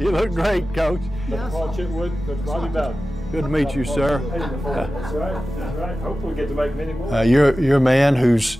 You look great, Coach. Yes. Paul Chitwood, Coach Bobby Bowden. Good to meet you, sir. That's right. That's right. Hopefully, we get to make many more. Uh, you're you're a man who's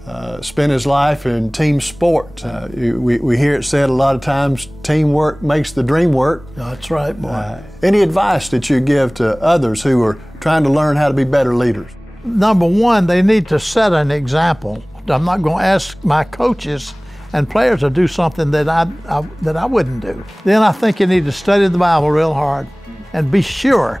uh, spent his life in team sport. Uh, we, we hear it said a lot of times teamwork makes the dream work. That's right, boy. Uh, any advice that you give to others who are trying to learn how to be better leaders? Number one, they need to set an example. I'm not going to ask my coaches and players will do something that I, I, that I wouldn't do. Then I think you need to study the Bible real hard and be sure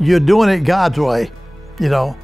you're doing it God's way, you know,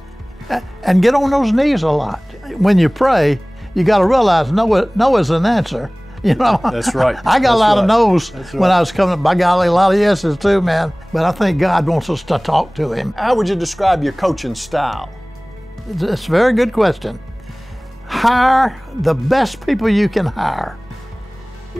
and get on those knees a lot. When you pray, you got to realize no, no is an answer. You know, that's right. I got that's a lot right. of no's right. when I was coming up. I got a lot of yeses too, man. But I think God wants us to talk to Him. How would you describe your coaching style? It's a very good question. Hire the best people you can hire.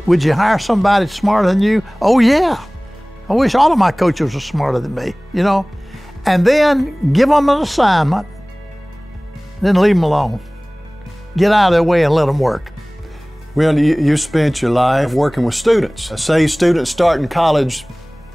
Would you hire somebody smarter than you? Oh, yeah. I wish all of my coaches were smarter than me, you know? And then give them an assignment, then leave them alone. Get out of their way and let them work. Well, you, you spent your life working with students. Say students starting college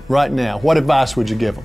right now. What advice would you give them?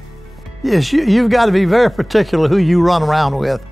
Yes, you, you've got to be very particular who you run around with.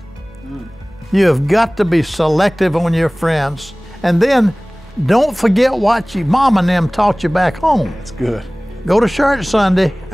You have got to be selective on your friends. And then don't forget what your mom and them taught you back home. That's good. Go to church Sunday.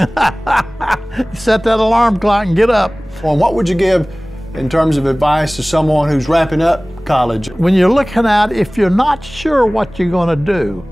Set that alarm clock and get up. Well, what would you give in terms of advice to someone who's wrapping up college? When you're looking at, if you're not sure what you're going to do,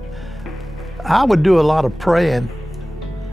I would do a lot of praying.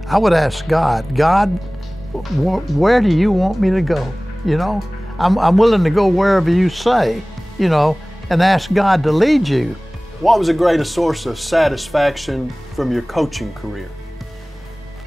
I would ask God, God, where do you want me to go? You know, I'm, I'm willing to go wherever you say, you know, and ask God to lead you. What was the greatest source of satisfaction from your coaching career?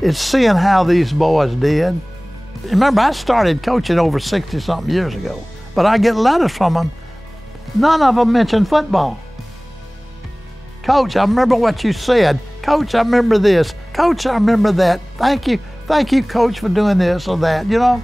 It's seeing how these boys did. Remember, I started coaching over 60 something years ago, but I get letters from them. None of them mention football. Coach, I remember what you said. Coach, I remember this. Coach, I remember that. Thank you. Thank you, coach, for doing this or that. You know,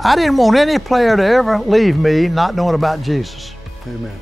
I didn't want any player to ever leave me not knowing about Jesus. Amen.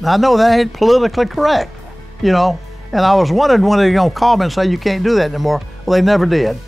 Now, I know that ain't politically correct, you know, and I was wondering when they're going to call me and say, you can't do that anymore. Well, they never did.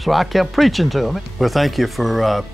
So I kept preaching to them. Well, thank you for uh,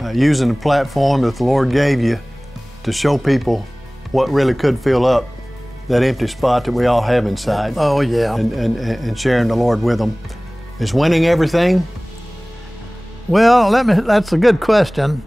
uh, using the platform that the Lord gave you to show people what really could fill up that empty spot that we all have inside. Oh, yeah. And, and, and sharing the Lord with them. Is winning everything? Well, let me, that's a good question.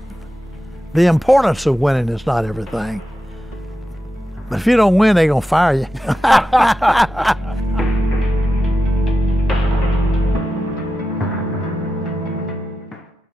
The importance of winning is not everything. But if you don't win, they're going to fire you.